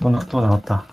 또, 나- 또 나왔다.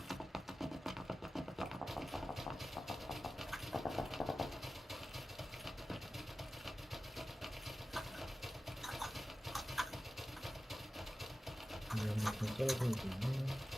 게 있네.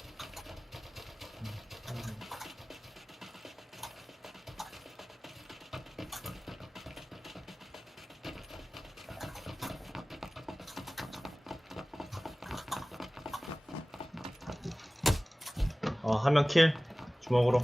어, 한 명 킬. 주먹으로.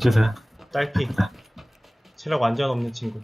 주세요. 딸피. 체력 완전 없는 친구.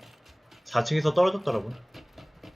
4층에서 떨어졌더라고.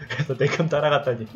그래서 내견 따라갔다니.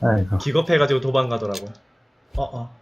아이고. 기겁해가지고 도망가더라고. 어, 어.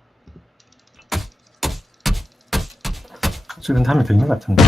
지금 한명 더 있는 것 같은데.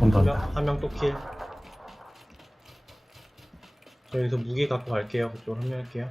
온다, 한 명, 온다. 한명 또 킬. 저 여기서 무기 갖고 갈게요. 그쪽으로 합류할게요.